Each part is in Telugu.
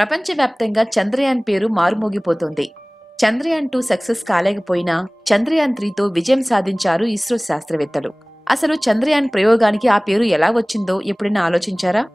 ప్రపంచవ్యాప్తంగా చంద్రయాన్ పేరు మారుమోగిపోతోంది. చంద్రయాన్ టూ సక్సెస్ కాలేకపోయినా చంద్రయాన్ త్రీతో విజయం సాధించారు ఇస్రో శాస్త్రవేత్తలు. అసలు చంద్రయాన్ ప్రయోగానికి ఆ పేరు ఎలా వచ్చిందో ఎప్పుడైనా ఆలోచించారా?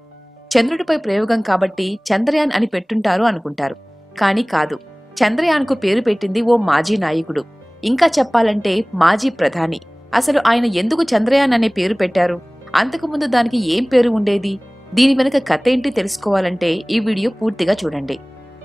చంద్రుడిపై ప్రయోగం కాబట్టి చంద్రయాన్ అని పెట్టుంటారు అనుకుంటారు. కానీ కాదు. చంద్రయాన్కు పేరు పెట్టింది ఓ మాజీ నాయకుడు. ఇంకా చెప్పాలంటే మాజీ ప్రధాని. అసలు ఆయన ఎందుకు చంద్రయాన్ అనే పేరు పెట్టారు? అంతకుముందు దానికి ఏం పేరు ఉండేది? దీని వెనుక కథ ఏంటి తెలుసుకోవాలంటే ఈ వీడియో పూర్తిగా చూడండి.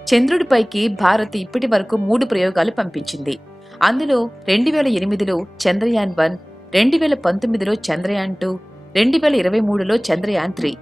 చంద్రుడిపైకి భారత్ ఇప్పటి వరకు మూడు ప్రయోగాలు పంపించింది. అందులో రెండు వేల ఎనిమిదిలో చంద్రయాన్ వన్ రెండు వేల పంతొమ్మిదిలో చంద్రయాన్ టూ రెండు వేల ఇరవై మూడులో చంద్రయాన్ త్రీ.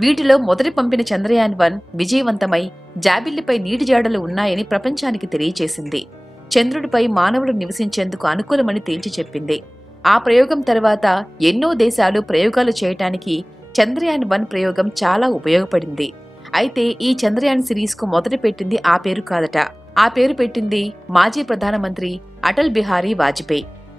వీటిలో మొదటి పంపిన చంద్రయాన్ వన్ విజయవంతమై జాబిల్లిపై నీటి జాడలు ఉన్నాయని ప్రపంచానికి తెలియచేసింది. చంద్రుడిపై మానవుడు నివసించేందుకు అనుకూలమని తేల్చి చెప్పింది. ఆ ప్రయోగం తర్వాత ఎన్నో దేశాలు ప్రయోగాలు చేయటానికి చంద్రయాన్ వన్ ప్రయోగం చాలా ఉపయోగపడింది. అయితే ఈ చంద్రయాన్ సిరీస్కు మొదట పెట్టింది ఆ పేరు కాదట. ఆ పేరు పెట్టింది మాజీ ప్రధానమంత్రి అటల్ బిహారీ వాజ్పేయి.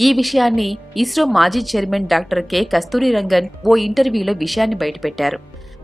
ఈ విషయాన్ని ఇస్రో మాజీ chairman doctor K. Kasturi Rangan ఓ ఇంటర్వ్యూలో విషయాన్ని బయటపెట్టారు.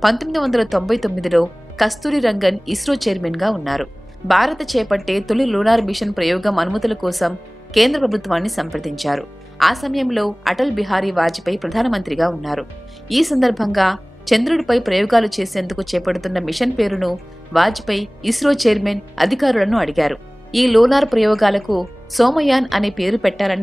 పంతొమ్మిది వందల తొంభై తొమ్మిదిలో కస్తూరి రంగన్ ఇస్రో చైర్మన్గా ఉన్నారు. భారత చేపట్టే తొలి లూనార్ మిషన్ ప్రయోగం అనుమతుల కోసం కేంద్ర ప్రభుత్వాన్ని సంప్రదించారు. ఆ సమయంలో అటల్ బిహారీ వాజ్పేయి ప్రధానమంత్రిగా ఉన్నారు. ఈ సందర్భంగా చంద్రుడిపై ప్రయోగాలు చేసేందుకు చేపడుతున్న మిషన్ పేరును వాజ్పేయి ఇస్రో చైర్మన్ అధికారులను అడిగారు. ఈ లోనార్ ప్రయోగాలకు సోమయాన్ అనే పేరు పెట్టాలని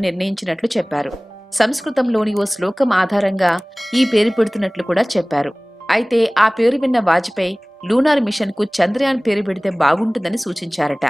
నిర్ణయించినట్లు చెప్పారు. సంస్కృతంలోని ఓ శ్లోకం ఆధారంగా ఈ పేరు పెడుతున్నట్లు కూడా చెప్పారు. అయితే ఆ పేరు విన్న వాజ్పేయి లూనార్ మిషన్కు చంద్రయాన్ పేరు పెడితే బాగుంటుందని సూచించారట.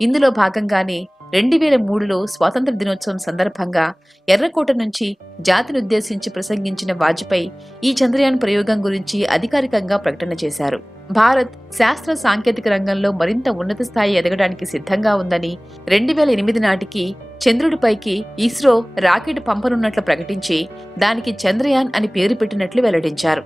ఇందులో భాగంగానే రెండు వేల మూడులో స్వాతంత్ర దినోత్సవం సందర్భంగా ఎర్రకోట నుంచి జాతినుద్దేశించి ప్రసంగించిన వాజ్పేయి ఈ చంద్రయాన్ ప్రయోగం గురించి అధికారికంగా ప్రకటన చేశారు. భారత్ శాస్త్ర సాంకేతిక రంగంలో మరింత ఉన్నత స్థాయి ఎదగడానికి సిద్ధంగా ఉందని రెండు వేల ఎనిమిది నాటికి చంద్రుడిపైకి ఇస్రో రాకెట్ పంపనున్నట్లు ప్రకటించి దానికి చంద్రయాన్ అని పేరు పెట్టినట్లు వెల్లడించారు.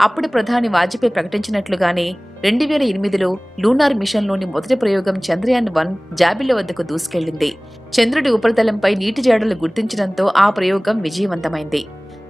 అప్పుడు ప్రధాని వాజ్పేయి ప్రకటించినట్లుగానే రెండు వేల ఎనిమిదిలో లూనార్ మిషన్లోని మొదటి ప్రయోగం చంద్రయాన్ వన్ జాబిల వద్దకు దూసుకెళ్ళింది చంద్రుడి ఉపరితలంపై నీటి జాడలు గుర్తించడంతో ఆ ప్రయోగం విజయవంతమైంది.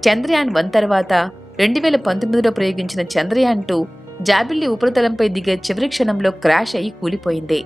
చంద్రయాన్ వన్ తర్వాత రెండు వేల పంతొమ్మిదిలో ప్రయోగించిన చంద్రయాన్ టూ జాబిల్లి ఉపరితలంపై దిగే చివరి క్షణంలో క్రాష్ అయి కూలిపోయింది.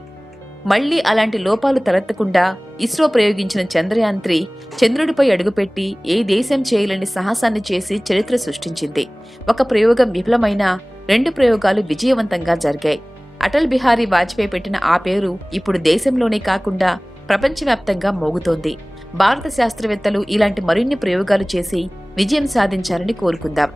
మళ్ళీ అలాంటి లోపాలు తలెత్తకుండా ఇస్రో ప్రయోగించిన చంద్రయాన్ త్రీ చంద్రుడిపై అడుగుపెట్టి ఏ దేశం చేయలేని సాహసాన్ని చేసి చరిత్ర సృష్టించింది. ఒక ప్రయోగం విఫలమైనా రెండు ప్రయోగాలు విజయవంతంగా జరిగాయి. అటల్ బిహారీ వాజ్పేయి పెట్టిన ఆ పేరు ఇప్పుడు దేశంలోనే కాకుండా ప్రపంచవ్యాప్తంగా మోగుతోంది. భారత శాస్త్రవేత్తలు ఇలాంటి మరిన్ని ప్రయోగాలు చేసి విజయం సాధించాలని కోరుకుందాం.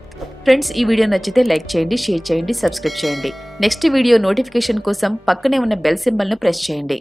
ఫ్రెండ్స్ ఈ వీడియో నచ్చితే లైక్ చేయండి షేర్ చేయండి సబ్స్క్రైబ్ చేయండి. నెక్స్ట్ వీడియో నోటిఫికేషన్ కోసం పక్కనే ఉన్న బెల్ సింబల్ను ప్రెస్ చేయండి.